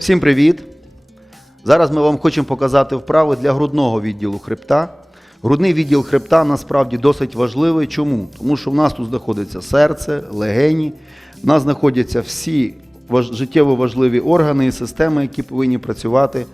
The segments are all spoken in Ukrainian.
Всім привіт! Зараз ми вам хочемо показати вправи для грудного відділу хребта. Грудний відділ хребта насправді досить важливий. Чому? Тому що в нас тут знаходиться серце, легені, в нас знаходяться всі життєво важливі органи і системи, які повинні працювати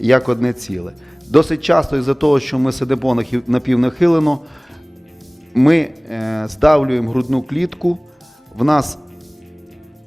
як одне ціле. Досить часто із-за того, що ми сидимо нахи- напівнахилено, ми е, здавлюємо грудну клітку, в нас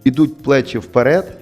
ідуть плечі вперед,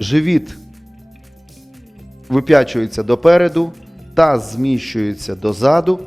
живіт вип'ячується допереду, таз зміщується дозаду.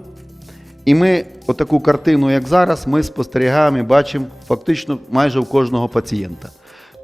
І ми отаку картину, як зараз, ми спостерігаємо і бачимо фактично майже у кожного пацієнта.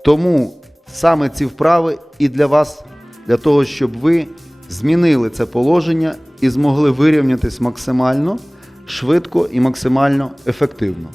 Тому саме ці вправи і для вас, для того, щоб ви змінили це положення і змогли вирівнятись максимально швидко і максимально ефективно.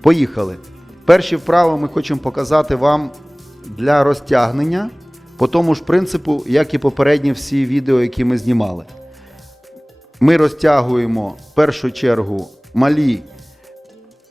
Поїхали. Перші вправи ми хочемо показати вам для розтягнення по тому ж принципу, як і попередні всі відео, які ми знімали. Ми розтягуємо в першу чергу малі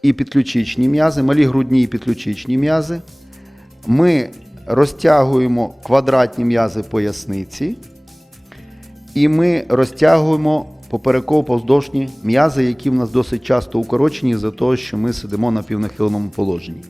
і підключичні м'язи, малі грудні і підключичні м'язи. Ми розтягуємо квадратні м'язи поясниці. І ми розтягуємо попереково-повздовжні м'язи, які в нас досить часто укорочені за того, що ми сидимо на півнахилному положенні.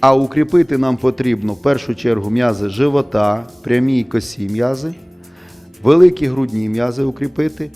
А укріпити нам потрібно в першу чергу м'язи живота, прямі і косі м'язи, великі грудні м'язи укріпити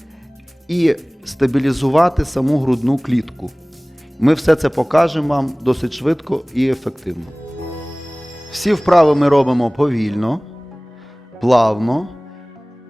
і стабілізувати саму грудну клітку. Ми все це покажемо вам досить швидко і ефективно. Всі вправи ми робимо повільно, плавно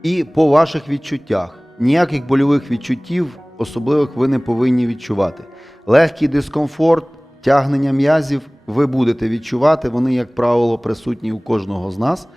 і по ваших відчуттях. Ніяких больових відчуттів особливих ви не повинні відчувати. Легкий дискомфорт, тягнення м'язів ви будете відчувати, вони, як правило, присутні у кожного з нас,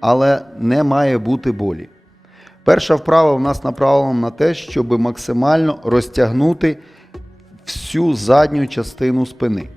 але не має бути болі. Перша вправа в нас направлена на те, щоб максимально розтягнути всю задню частину спини.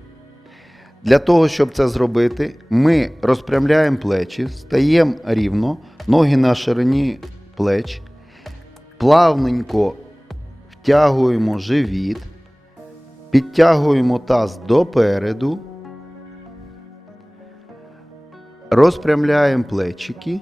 Для того, щоб це зробити, ми розпрямляємо плечі, стаємо рівно, ноги на ширині плеч, плавненько втягуємо живіт, підтягуємо таз допереду, розпрямляємо плечики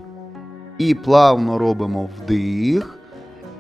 і плавно робимо вдих.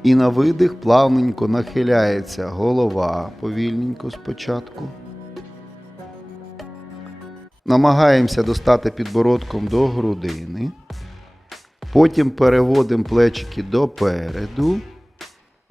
І на видих плавненько нахиляється голова повільненько спочатку. Намагаємося достати підбородком до грудини. Потім переводимо плечики допереду.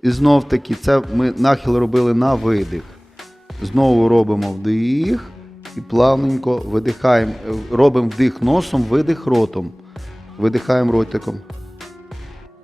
І знов таки, це ми нахил робили на видих. Знову робимо вдих і плавненько видихаємо. Робимо вдих носом, видих ротом. Видихаємо ротиком.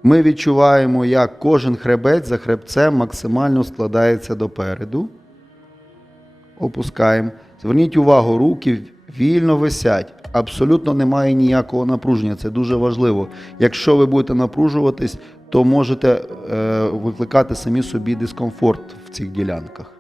Ми відчуваємо, як кожен хребець за хребцем максимально складається допереду. Опускаємо. Зверніть увагу, руки вільно висять. Абсолютно немає ніякого напруження. Це дуже важливо. Якщо ви будете напружуватись, то можете е, викликати самі собі дискомфорт в цих ділянках.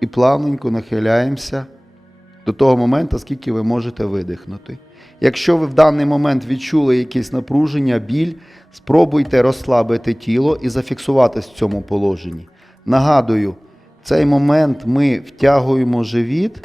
І плавненько нахиляємося до того моменту, скільки ви можете видихнути. Якщо ви в даний момент відчули якесь напруження, біль, спробуйте розслабити тіло і зафіксуватись в цьому положенні. Нагадую, в цей момент ми втягуємо живіт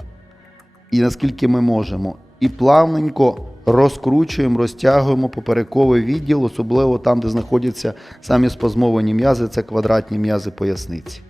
і наскільки ми можемо, і плавненько розкручуємо, розтягуємо поперековий відділ, особливо там, де знаходяться самі спазмовані м'язи, це квадратні м'язи поясниці.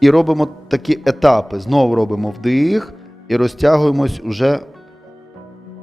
І робимо такі етапи. Знову робимо вдих і розтягуємось уже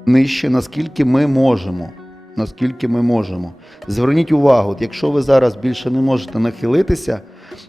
нижче, наскільки ми можемо. Наскільки ми можемо. Зверніть увагу, якщо ви зараз більше не можете нахилитися,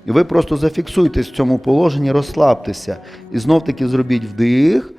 ви просто зафіксуйтесь в цьому положенні, розслабтеся. І знов таки зробіть вдих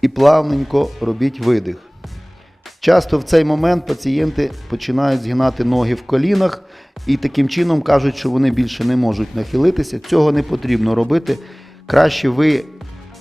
і плавненько робіть видих. Часто в цей момент пацієнти починають згинати ноги в колінах і таким чином кажуть, що вони більше не можуть нахилитися. Цього не потрібно робити. Краще ви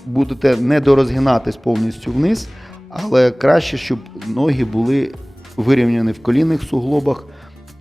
будете не дорозгинатись повністю вниз, але краще, щоб ноги були вирівняні в колінних суглобах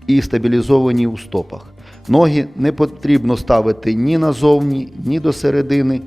і стабілізовані у стопах. Ноги не потрібно ставити ні назовні, ні до середини,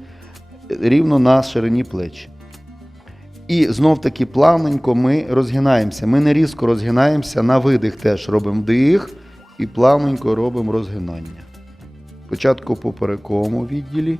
рівно на ширині плеч. І знов таки плавненько ми розгинаємося. Ми не різко розгинаємося, на видих теж робимо вдих і плавненько робимо розгинання. Спочатку в поперековому відділі,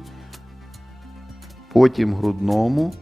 потім грудному,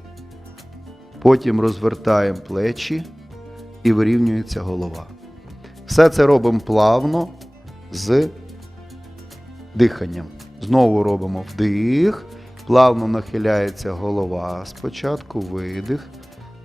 потім розвертаємо плечі, і вирівнюється голова. Все це робимо плавно з диханням. Знову робимо вдих, плавно нахиляється голова. Спочатку видих.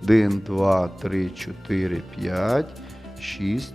1, 2, 3, 4, 5, 6.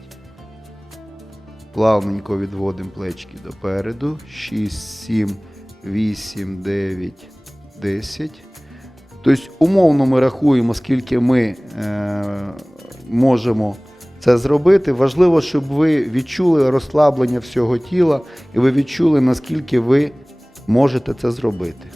Плавненько відводимо плечки допереду. 6, 7, 8, 9, 10. Тобто, умовно ми рахуємо, скільки ми е, можемо це зробити. Важливо, щоб ви відчули розслаблення всього тіла і ви відчули, наскільки ви можете це зробити.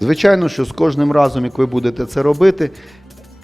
Звичайно, що з кожним разом, як ви будете це робити,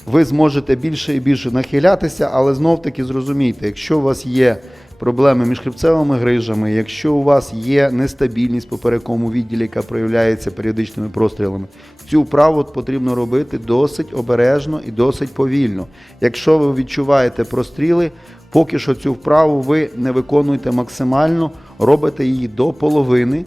ви зможете більше і більше нахилятися, але знов таки зрозумійте, якщо у вас є проблеми між хребцевими грижами, якщо у вас є нестабільність в поперековому відділі, яка проявляється періодичними прострілами, цю вправу потрібно робити досить обережно і досить повільно. Якщо ви відчуваєте простріли, поки що цю вправу ви не виконуєте максимально, робите її до половини,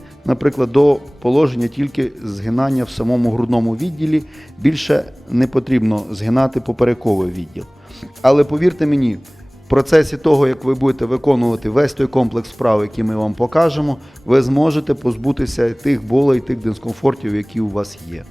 наприклад, до положення тільки згинання в самому грудному відділі. Більше не потрібно згинати поперековий відділ. Але повірте мені, в процесі того, як ви будете виконувати весь той комплекс вправ, який ми вам покажемо, ви зможете позбутися тих болей, тих дискомфортів, які у вас є.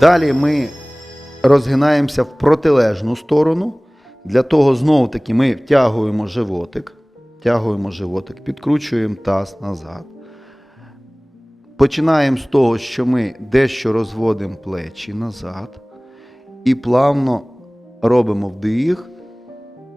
Далі ми розгинаємося в протилежну сторону. Для того знову таки ми втягуємо животик, втягуємо животик, підкручуємо таз назад. Починаємо з того, що ми дещо розводимо плечі назад і плавно робимо вдих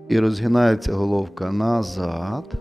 і розгинається головка назад.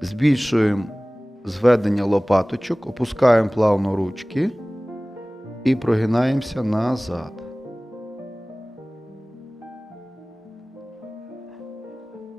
Збільшуємо зведення лопаточок, опускаємо плавно ручки і прогинаємося назад.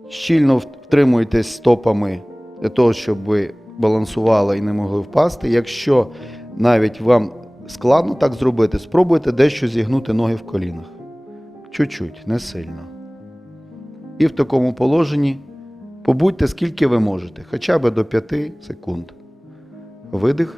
Щільно втримуйтесь стопами для того, щоб ви балансували і не могли впасти. Якщо навіть вам складно так зробити, спробуйте дещо зігнути ноги в колінах. Чуть-чуть, не сильно. І в такому положенні побудьте скільки ви можете, хоча б до 5 секунд. Видих.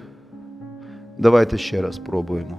Давайте ще раз спробуємо.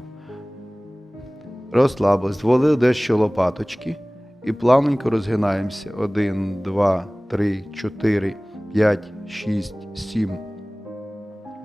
Розслабились, звели дещо лопаточки і плавненько розгинаємося. 1, 2, 3, 4, 5, 6, 7,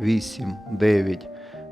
8, 9,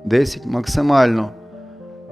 10. Максимально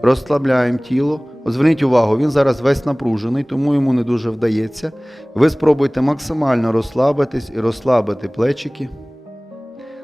розслабляємо тіло. От Зверніть увагу, він зараз весь напружений, тому йому не дуже вдається. Ви спробуйте максимально розслабитись і розслабити плечики.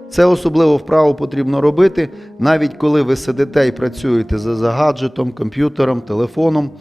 Це особливо вправо потрібно робити, навіть коли ви сидите і працюєте за, за гаджетом, комп'ютером, телефоном.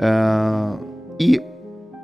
Е- і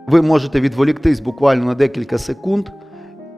ви можете відволіктись буквально на декілька секунд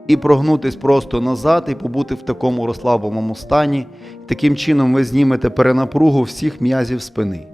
і прогнутись просто назад, і побути в такому розслабленому стані. Таким чином ви знімете перенапругу всіх м'язів спини.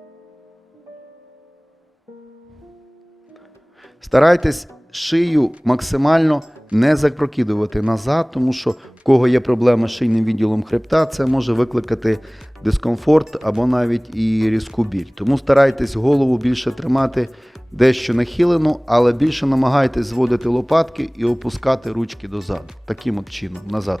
Старайтесь шию максимально не запрокидувати назад, тому що в кого є проблема з шийним відділом хребта, це може викликати дискомфорт або навіть і різку біль. Тому старайтесь голову більше тримати дещо нахилену, але більше намагайтесь зводити лопатки і опускати ручки дозаду. Таким от чином, назад.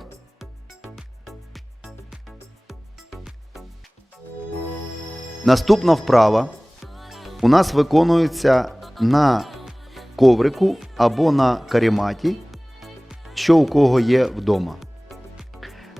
Наступна вправа у нас виконується на коврику або на каріматі, що у кого є вдома.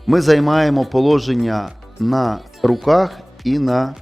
Ми займаємо положення на руках і на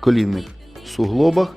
колінних суглобах,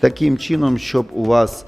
таким чином, щоб у вас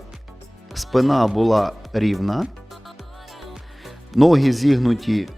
спина була рівна, ноги зігнуті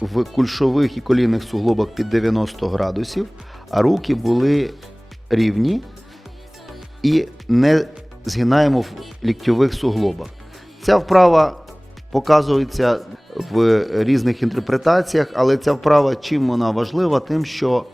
в кульшових і колінних суглобах під 90 градусів, а руки були рівні і не згинаємо в ліктьових суглобах. Ця вправа показується в різних інтерпретаціях, але ця вправа чим вона важлива? Тим, що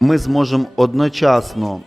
ми зможемо одночасно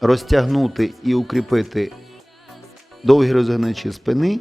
розтягнути і укріпити довгі розгиначі спини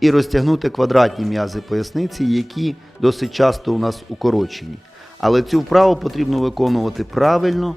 і розтягнути квадратні м'язи поясниці, які досить часто у нас укорочені. Але цю вправу потрібно виконувати правильно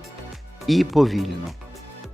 і повільно,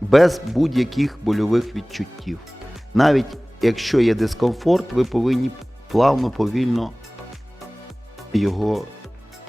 без будь-яких больових відчуттів. Навіть якщо є дискомфорт, ви повинні плавно, повільно його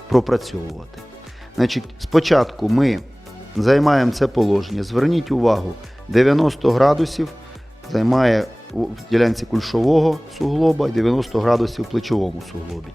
пропрацьовувати. Значить, спочатку ми займаємо це положення. Зверніть увагу, 90 градусів займає в ділянці кульшового суглоба і 90 градусів в плечовому суглобі.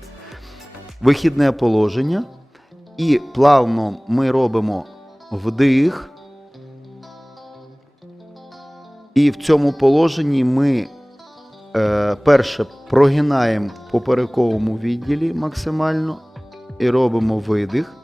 Вихідне положення. І плавно ми робимо вдих. І в цьому положенні ми е, перше прогинаємо в поперековому відділі максимально і робимо видих.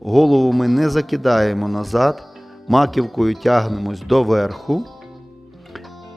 Голову ми не закидаємо назад, маківкою тягнемось доверху.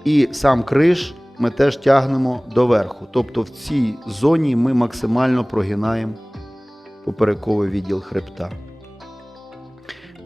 І сам криш ми теж тягнемо доверху. Тобто в цій зоні ми максимально прогинаємо поперековий відділ хребта.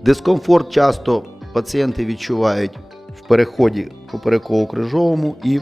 Дискомфорт часто пацієнти відчувають в переході попереково-крижовому і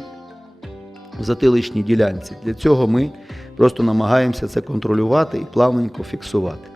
в затиличній ділянці. Для цього ми просто намагаємося це контролювати і плавненько фіксувати.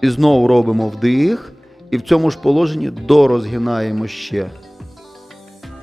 І знову робимо вдих, і в цьому ж положенні дорозгинаємо ще.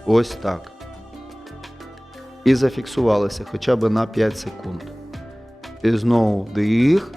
Ось так. І зафіксувалися хоча б на 5 секунд. І знову вдих.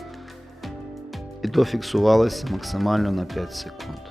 І дофіксувалися максимально на 5 секунд.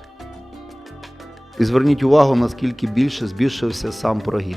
І зверніть увагу, наскільки більше збільшився сам прогін.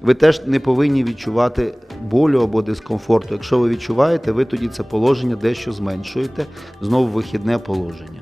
Ви теж не повинні відчувати болю або дискомфорту. Якщо ви відчуваєте, ви тоді це положення дещо зменшуєте, знову вихідне положення.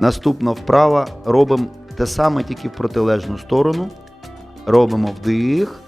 Наступна вправа робимо те саме, тільки в протилежну сторону. Робимо вдих,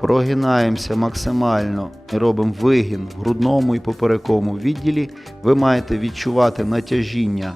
прогинаємося максимально і робимо вигін в грудному і поперековому відділі. Ви маєте відчувати натяжіння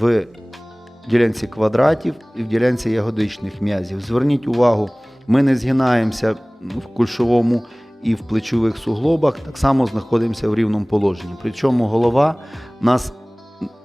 в ділянці квадратів і в ділянці ягодичних м'язів. Зверніть увагу, ми не згинаємося в кульшовому і в плечових суглобах, так само знаходимося в рівному положенні. Причому голова нас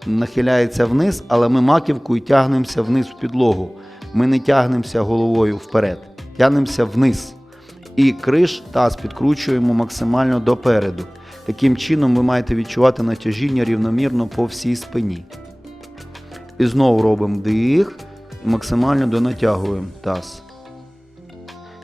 нахиляється вниз, але ми маківкою тягнемося вниз в підлогу. Ми не тягнемося головою вперед, тягнемося вниз. І криш таз підкручуємо максимально допереду. Таким чином ви маєте відчувати натяжіння рівномірно по всій спині. І знову робимо дих максимально донатягуємо таз.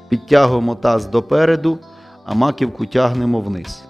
Підтягуємо таз допереду, а маківку тягнемо вниз.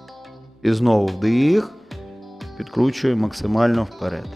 І знову вдих, підкручуємо максимально вперед.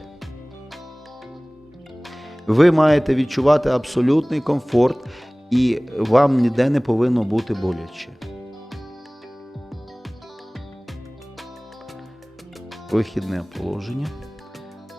Ви маєте відчувати абсолютний комфорт і вам ніде не повинно бути боляче. Вихідне положення.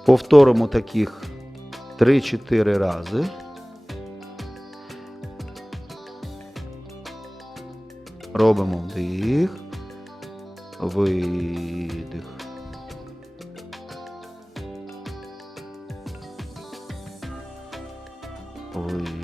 Повторимо таких 3-4 рази. Робимо вдих, видих. Видих.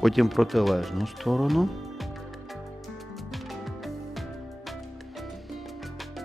Потім протилежну сторону.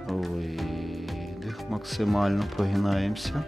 Видих. Максимально прогинаємося.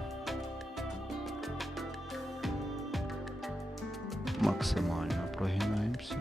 Максимально прогинаємося.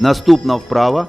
Наступна вправа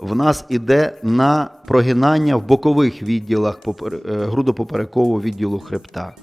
в нас іде на прогинання в бокових відділах е, грудопоперекового відділу хребта.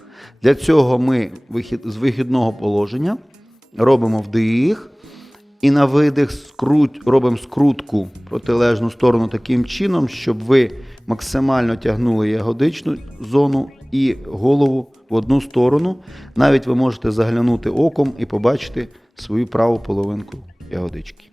Для цього ми з вихідного положення робимо вдих і на видих скрут, робимо скрутку протилежну сторону таким чином, щоб ви максимально тягнули ягодичну зону і голову в одну сторону. Навіть ви можете заглянути оком і побачити свою праву половинку ягодички.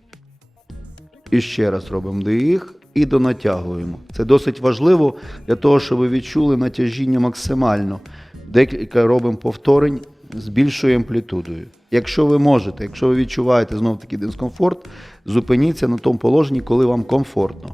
І ще раз робимо дих і донатягуємо. Це досить важливо для того, щоб ви відчули натяжіння максимально. Декілька робимо повторень з більшою амплітудою. Якщо ви можете, якщо ви відчуваєте знов такий дискомфорт, зупиніться на тому положенні, коли вам комфортно.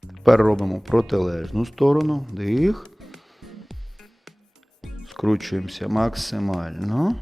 Тепер робимо протилежну сторону. Дих. Скручуємося максимально.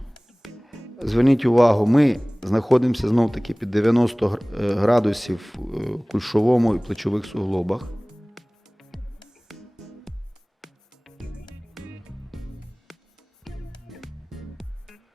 Зверніть увагу, ми знаходимося знов таки під 90 е, градусів е, в кульшовому і плечових суглобах.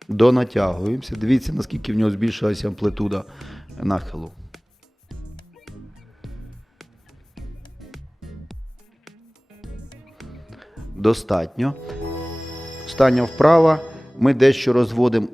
Донатягуємося. Дивіться, наскільки в нього збільшилася амплитуда нахилу. Достатньо. Остання вправа. Ми дещо розводимо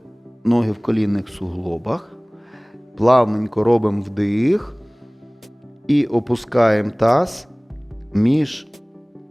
ноги в колінних суглобах. Плавненько робимо вдих і опускаємо таз між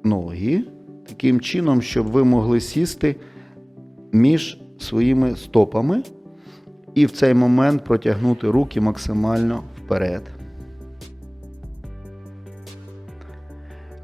ноги. Таким чином, щоб ви могли сісти між своїми стопами і в цей момент протягнути руки максимально вперед.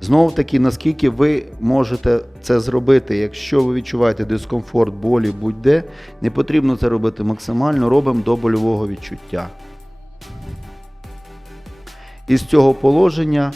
Знову таки, наскільки ви можете це зробити, якщо ви відчуваєте дискомфорт, болі будь-де, не потрібно це робити максимально, робимо до больового відчуття. Із цього положення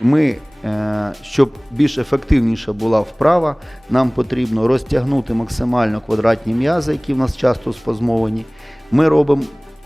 ми, е, щоб більш ефективніша була вправа, нам потрібно розтягнути максимально квадратні м'язи, які в нас часто спазмовані. Ми робимо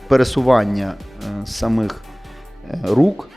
пересування е, самих е, рук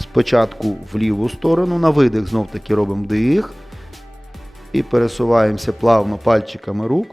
спочатку в ліву сторону, на видих знов таки робимо вдих і пересуваємося плавно пальчиками рук,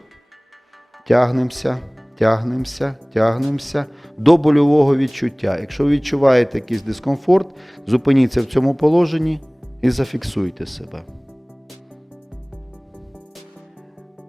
тягнемося, тягнемося, тягнемося до больового відчуття. Якщо ви відчуваєте якийсь дискомфорт, зупиніться в цьому положенні і зафіксуйте себе.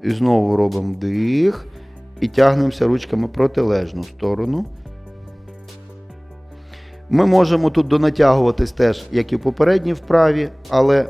І знову робимо вдих і тягнемося ручками протилежну сторону. Ми можемо тут донатягуватись теж, як і в попередній вправі, але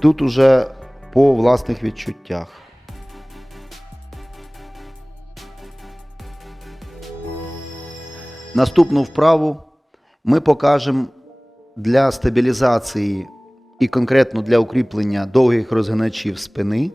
тут уже по власних відчуттях. Наступну вправу ми покажемо для стабілізації і конкретно для укріплення довгих розгиначів спини,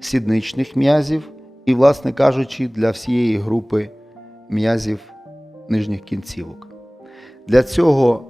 сідничних м'язів і, власне кажучи, для всієї групи м'язів нижніх кінцівок. Для цього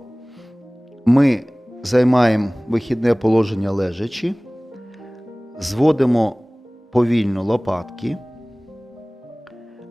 ми займаємо вихідне положення лежачи, зводимо повільно лопатки,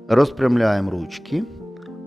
розпрямляємо ручки,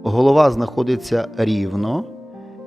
голова знаходиться рівно,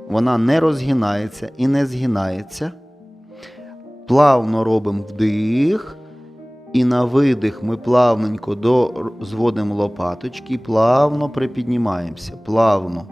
вона не розгинається і не згинається. Плавно робимо вдих. І на видих ми плавненько зводимо лопаточки, плавно припіднімаємося. Плавно.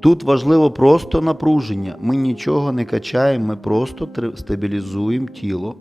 Тут важливо просто напруження. Ми нічого не качаємо, ми просто стабілізуємо тіло.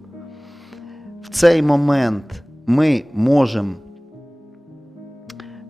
В цей момент ми можемо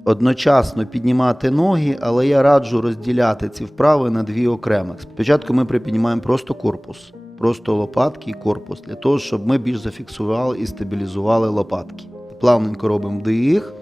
одночасно піднімати ноги, але я раджу розділяти ці вправи на дві окремих. Спочатку ми припіднімаємо просто корпус, просто лопатки і корпус, для того, щоб ми більш зафіксували і стабілізували лопатки. Плавненько робимо вдих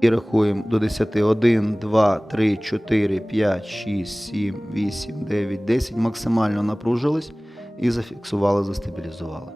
і рахуємо до 10. 1, 2, 3, 4, 5, 6, 7, 8, 9, 10. Максимально напружились і зафіксували, застабілізували.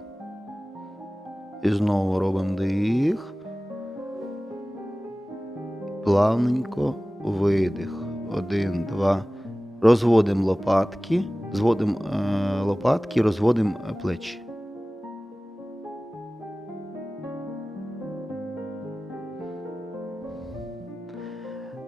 І знову робимо вдих. Плавненько видих. Один, два. Розводимо лопатки, зводимо е, лопатки, розводимо плечі.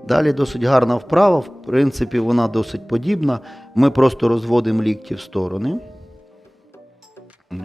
Далі досить гарна вправа, в принципі, вона досить подібна. Ми просто розводимо лікті в сторони.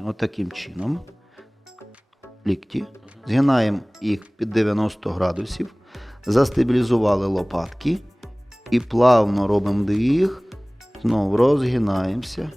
Отаким чином. Лікті. Згинаємо їх під 90 градусів. Застабілізували лопатки. І плавно робимо вдих. Знову розгинаємося.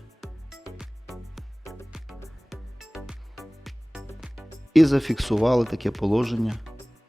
І зафіксували таке положення,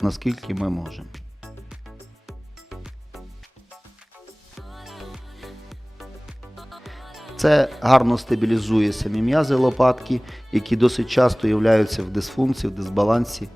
наскільки ми можемо. Це гарно стабілізує самі м'язи лопатки, які досить часто являються в дисфункції, в дисбалансі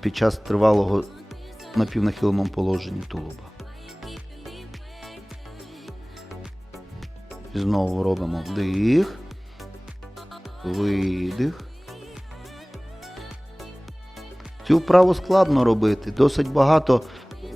під час тривалого напівнахиленому положенні тулуба. Знову робимо вдих, видих. Цю вправу складно робити. Досить багато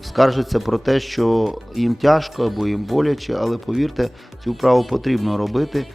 скаржиться про те, що їм тяжко або їм боляче, але повірте, цю вправу потрібно робити.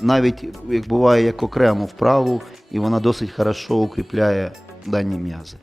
Навіть як буває як окрему вправу, і вона досить хорошо укріпляє дані м'язи.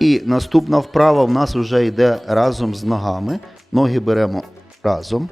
І наступна вправа в нас вже йде разом з ногами. Ноги беремо разом,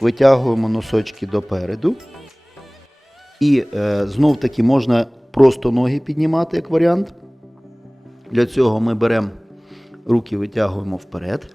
витягуємо носочки допереду І е, знов таки можна просто ноги піднімати як варіант. Для цього ми беремо руки, витягуємо вперед,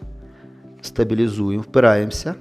стабілізуємо, впираємося.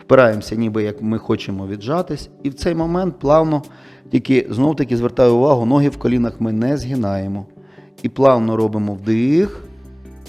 Впираємося, ніби як ми хочемо віджатись. І в цей момент плавно, тільки знов таки звертаю увагу, ноги в колінах ми не згинаємо. І плавно робимо вдих,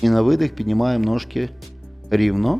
і на видих піднімаємо ножки рівно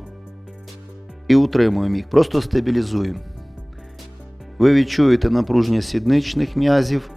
і утримуємо їх. Просто стабілізуємо. Ви відчуєте напруження сідничних м'язів.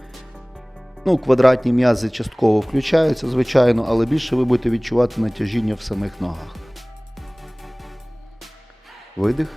Ну, квадратні м'язи частково включаються, звичайно, але більше ви будете відчувати натяжіння в самих ногах. Видих,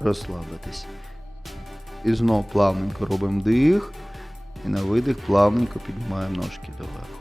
розслабитись. І знову плавненько робимо дих. І на видих плавненько піднімаємо ножки доверху.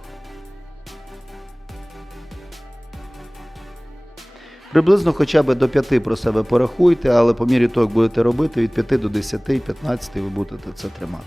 Приблизно хоча б до 5 про себе порахуйте, але по мірі того, як будете робити, від 5 до 10, 15 ви будете це тримати.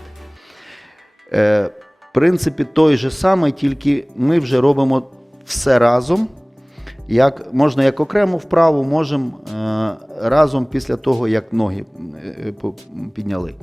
Е, в принципі, той же самий, тільки ми вже робимо все разом. Як, можна як окрему вправу, можемо е, разом після того, як ноги е, підняли.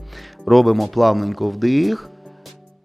Робимо плавненько вдих,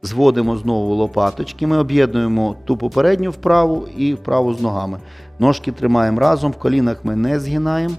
зводимо знову лопаточки. Ми об'єднуємо ту попередню вправу і вправу з ногами. Ножки тримаємо разом, в колінах ми не згинаємо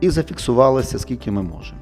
і зафіксувалися, скільки ми можемо.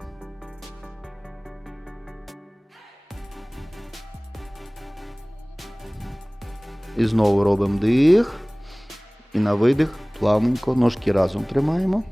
І знову робимо дих. І на видих плавненько ножки разом тримаємо.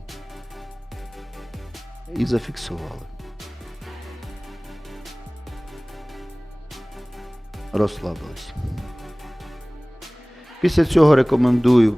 І зафіксували. Розслабились. Після цього рекомендую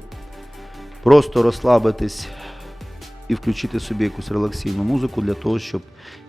просто розслабитись і включити собі якусь релаксійну музику для того, щоб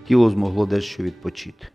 тіло змогло дещо відпочити.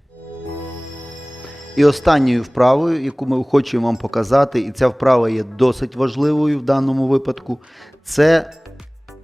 І останньою вправою, яку ми хочемо вам показати, і ця вправа є досить важливою в даному випадку, це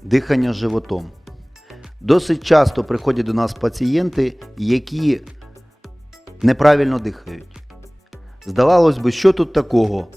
дихання животом. Досить часто приходять до нас пацієнти, які неправильно дихають. Здавалось би, що тут такого?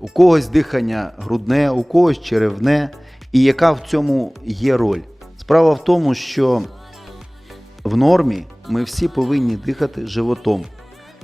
У когось дихання грудне, у когось черевне, і яка в цьому є роль? Справа в тому, що в нормі ми всі повинні дихати животом.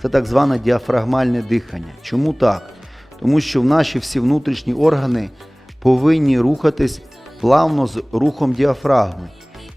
Це так зване діафрагмальне дихання. Чому так? Тому що в наші всі внутрішні органи повинні рухатись плавно з рухом діафрагми.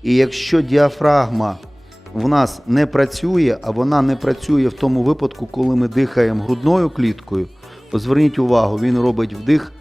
І якщо діафрагма в нас не працює, а вона не працює в тому випадку, коли ми дихаємо грудною кліткою, зверніть увагу, він робить вдих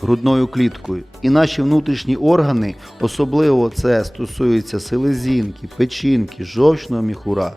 грудною кліткою. І наші внутрішні органи, особливо це стосується селезінки, печінки, жовчного міхура,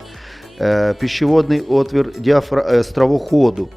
піщеводний пищеводний отвір діафра... е, стравоходу.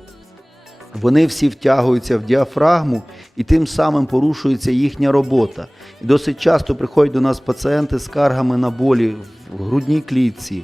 Вони всі втягуються в діафрагму і тим самим порушується їхня робота. І досить часто приходять до нас пацієнти з скаргами на болі в грудній клітці,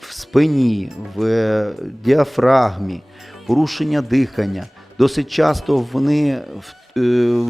в спині, в е, діафрагмі, порушення дихання. Досить часто вони, в, е,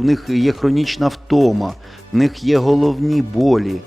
них є хронічна втома, в них є головні болі,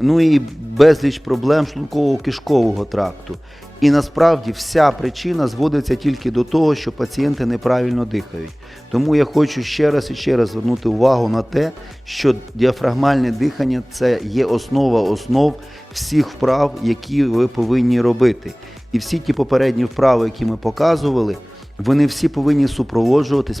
ну і безліч проблем шлунково-кишкового тракту. І насправді вся причина зводиться тільки до того, що пацієнти неправильно дихають. Тому я хочу ще раз і ще раз звернути увагу на те, що діафрагмальне дихання це є основа основ всіх вправ, які ви повинні робити. І всі ті попередні вправи, які ми показували, вони всі повинні супроводжуватись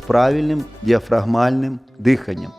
правильним діафрагмальним диханням.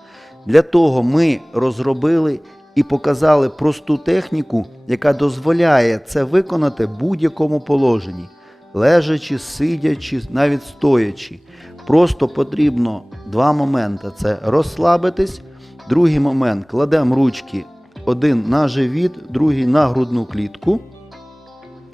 Для того ми розробили і показали просту техніку, яка дозволяє це виконати будь-якому положенні, лежачи, сидячи, навіть стоячи. Просто потрібно два моменти: це розслабитись. Другий момент кладемо ручки один на живіт, другий на грудну клітку.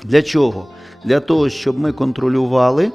Для чого? Для того, щоб ми контролювали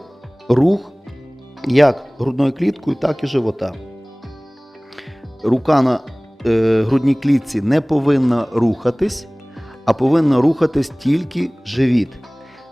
рух як грудною кліткою, так і живота. Рука на грудній клітці не повинна рухатись, а повинна рухатись тільки живіт.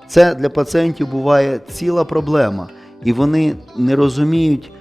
Це для пацієнтів буває ціла проблема, і вони не розуміють,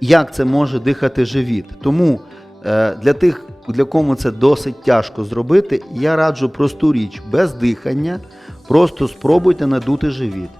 як це може дихати живіт. Тому е, для тих, для кому це досить тяжко зробити, я раджу просту річ без дихання, просто спробуйте надути живіт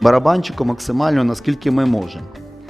барабанчиком максимально наскільки ми можемо.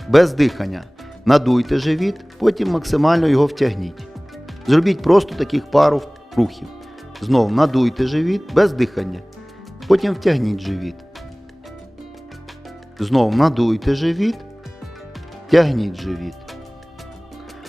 Без дихання. Надуйте живіт, потім максимально його втягніть. Зробіть просто таких пару рухів. Знову надуйте живіт без дихання. Потім втягніть живіт. Знову надуйте живіт, тягніть живіт.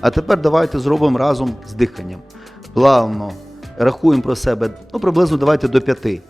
А тепер давайте зробимо разом з диханням. Плавно рахуємо про себе, ну приблизно давайте до п'яти.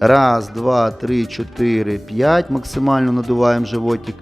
Раз, два, три, чотири, п'ять. Максимально надуваємо животик.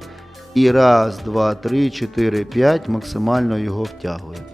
І раз, два, три, чотири, п'ять. Максимально його втягуємо.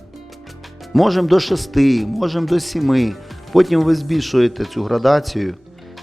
Можемо до шести, можемо до сіми. Потім ви збільшуєте цю градацію.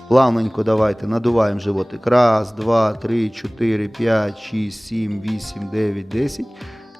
Плавненько давайте, надуваємо животик. Раз, два, три, чотири, п'ять, шість, сім, вісім, дев'ять, десять.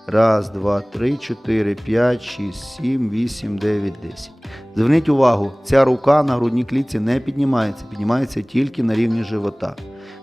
Раз, два, три, чотири, п'ять, шість, сім, вісім, дев'ять, десять. Зверніть увагу, ця рука на грудній клітці не піднімається, піднімається тільки на рівні живота.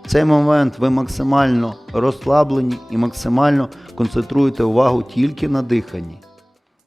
В цей момент ви максимально розслаблені і максимально концентруєте увагу тільки на диханні.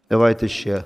Давайте ще.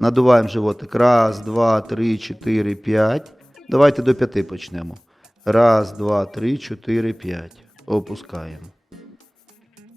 Надуваємо животик. Раз, два, три, чотири, п'ять. Давайте до п'яти почнемо. Раз, два, три, чотири, п'ять. Опускаємо.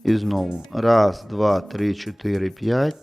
І знову. Раз, два, три, чотири, п'ять.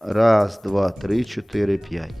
Раз, два, три, чотири, п'ять.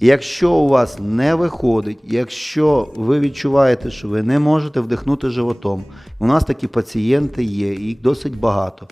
Якщо у вас не виходить, якщо ви відчуваєте, що ви не можете вдихнути животом, у нас такі пацієнти є, їх досить багато.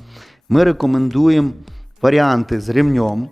Ми рекомендуємо варіанти з ремнем.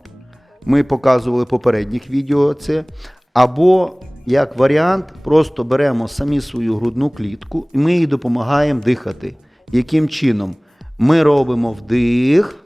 Ми показували попередніх відео це. Або як варіант, просто беремо самі свою грудну клітку і ми їй допомагаємо дихати. Яким чином? Ми робимо вдих.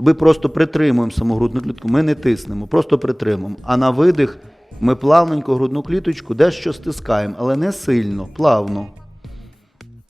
Ми просто притримуємо саму грудну клітку, ми не тиснемо, просто притримуємо. А на видих ми плавненько грудну кліточку дещо стискаємо, але не сильно, плавно.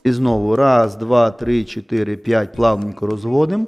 І знову раз, два, три, чотири, п'ять, плавненько розводимо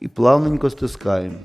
і плавненько стискаємо.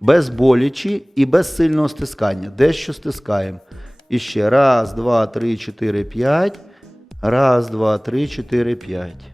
Без болячі і без сильного стискання. Дещо стискаємо. І ще раз, два, три, чотири, п'ять. Раз, два, три, чотири, п'ять.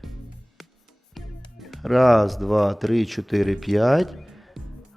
Раз, два, три, чотири, п'ять.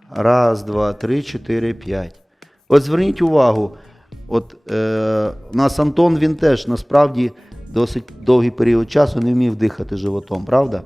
Раз, два, три, чотири, п'ять. От зверніть увагу, от е, у нас Антон він теж насправді досить довгий період часу не вмів дихати животом, правда?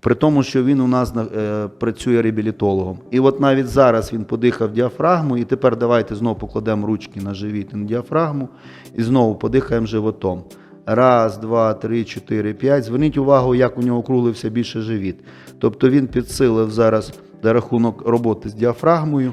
При тому, що він у нас е, працює реабілітологом. І от навіть зараз він подихав діафрагму, і тепер давайте знову покладемо ручки на живіт і на діафрагму, і знову подихаємо животом. Раз, два, три, чотири, п'ять. Зверніть увагу, як у нього округлився більше живіт. Тобто він підсилив зараз за рахунок роботи з діафрагмою,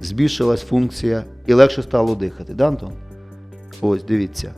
збільшилась функція і легше стало дихати. Да, Антон? Ось, дивіться.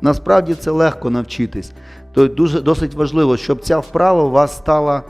Насправді це легко навчитись. Тобто дуже досить важливо, щоб ця вправа у вас стала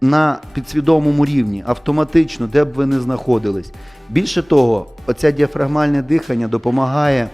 на підсвідомому рівні, автоматично, де б ви не знаходились. Більше того, оця діафрагмальне дихання допомагає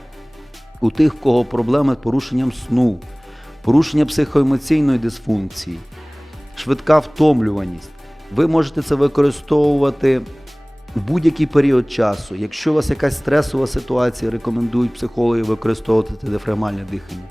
у тих, в кого проблеми з порушенням сну, порушення психоемоційної дисфункції, швидка втомлюваність. Ви можете це використовувати в будь-який період часу. Якщо у вас якась стресова ситуація, рекомендують психологи використовувати це діафрагмальне дихання.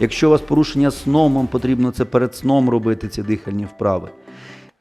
Якщо у вас порушення сном, вам потрібно це перед сном робити, ці дихальні вправи.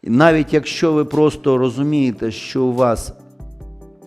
Навіть якщо ви просто розумієте, що у вас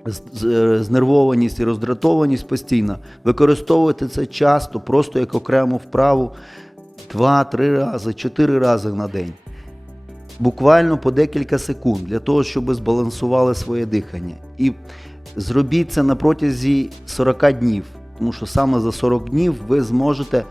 знервованість і роздратованість постійно, використовуйте це часто, просто як окрему вправу 2-3 рази, 4 рази на день. Буквально по декілька секунд для того, щоб збалансували своє дихання. І зробіть це на протязі 40 днів, тому що саме за 40 днів ви зможете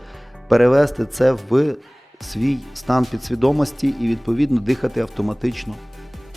перевести це в свій стан підсвідомості і відповідно дихати автоматично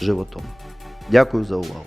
животом. Дякую за увагу.